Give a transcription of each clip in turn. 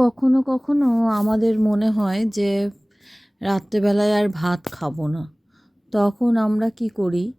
কখনো কখনো আমাদের মনে হয় যে রাত্রেবেলায় আর ভাত খাব না। তখন আমরা কি করি?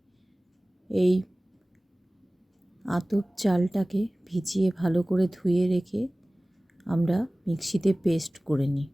এই আতপ চালটাকে ভিজিয়ে ভালো করে ধুয়ে রেখে আমরা মিক্সিতে পেস্ট করে নিই।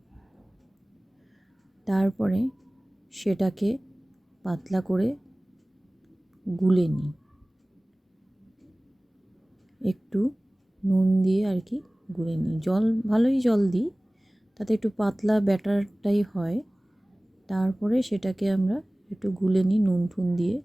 তারপরে সেটাকে পাতলা করে গুলে নিই। একটু নুন দিয়ে আর কি গুলে নিই। জল, ভালোই জল দিই। তাতে একটু পাতলা ব্যাটারটাই হয়। তারপরে সেটাকে আমরা একটু গুলে নিই নুন ঠুন দিয়ে।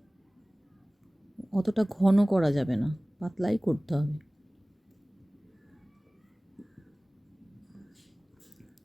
অতটা ঘন করা যাবে না, পাতলাই করতে হবে।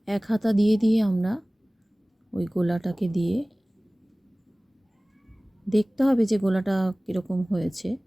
এক হাতা দিয়ে দিয়ে আমরা ওই গোলাটাকে দিয়ে দেখতে হবে যে গোলাটা কীরকম হয়েছে।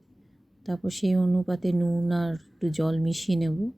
তারপর সেই অনুপাতে নুন আর একটু জল মিশিয়ে নেব।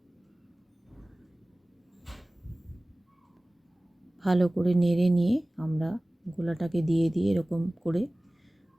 ভালো করে নেড়ে নিয়ে আমরা গোলাটাকে দিয়ে দিয়ে এরকম করে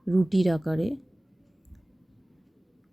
রুটির আকারে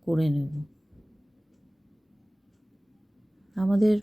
করে নেব। আমাদের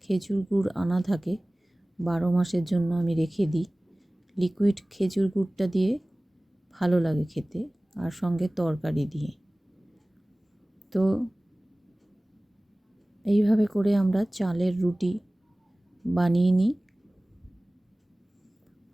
খেজুর গুড় আনা থাকে, বারো মাসের জন্য আমি রেখে দিই। লিকুইড খেজুর গুড়টা দিয়ে ভালো লাগে খেতে আর সঙ্গে তরকারি দিয়ে। তো এইভাবে করে আমরা চালের রুটি বানিয়ে নিই।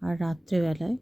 আর রাত্রেবেলায়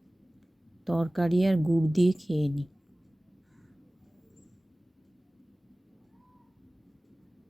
তরকারি আর গুড় দিয়ে খেয়ে নিই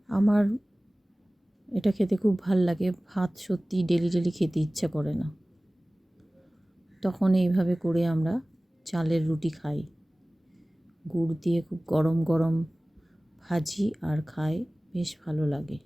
আমার এটা খেতে খুব ভালো লাগে, ভাত সত্যি ডেলি ডেলি খেতে ইচ্ছা করে না। তখন এইভাবে করে আমরা চালের রুটি খাই। গুড় দিয়ে খুব গরম গরম ভাজি আর খাই, বেশ ভালো লাগে।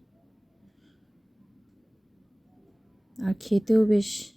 আর খেতেও বেশ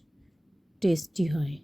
টেস্টি হয়।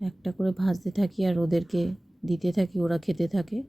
একটা করে ভাজতে থাকি আর ওদেরকে দিতে থাকি, ওরা খেতে থাকে।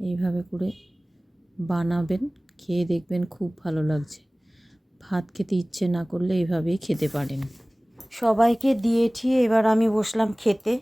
এইভাবে করে বানাবেন, খেয়ে দেখবেন খুব ভালো লাগছে। ভাত খেতে ইচ্ছে না করলে এইভাবেই খেতে পারেন। সবাইকে দিয়ে ঠিয়ে এবার আমি বসলাম খেতে।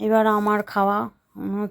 এবার আমার খাওয়া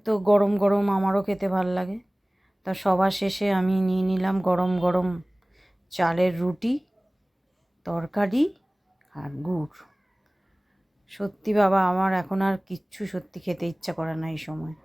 তো গরম গরম আমারও খেতে ভালো লাগে। তা সবার শেষে আমি নিয়ে নিলাম গরম গরম চালের রুটি, তরকারি আর গুড়। সত্যি বাবা, আমার এখন আর কিচ্ছু সত্যি খেতে ইচ্ছা করে না এই সময়।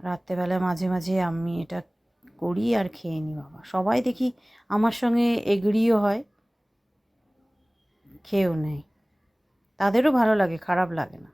রাত্রেবেলা মাঝে মাঝে আমি এটা করি আর খেয়ে নিই বাবা। সবাই দেখি আমার সঙ্গে এগড়িও হয়, খেয়েও নেয়। তাদেরও ভালো লাগে, খারাপ লাগে না।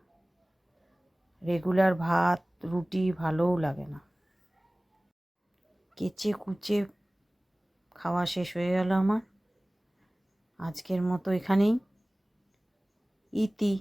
রেগুলার ভাত, রুটি ভালোও লাগে না। কেচে কুচে খাওয়া শেষ হয়ে গেল আমার। আজকের মতো এখানেই। ইতি।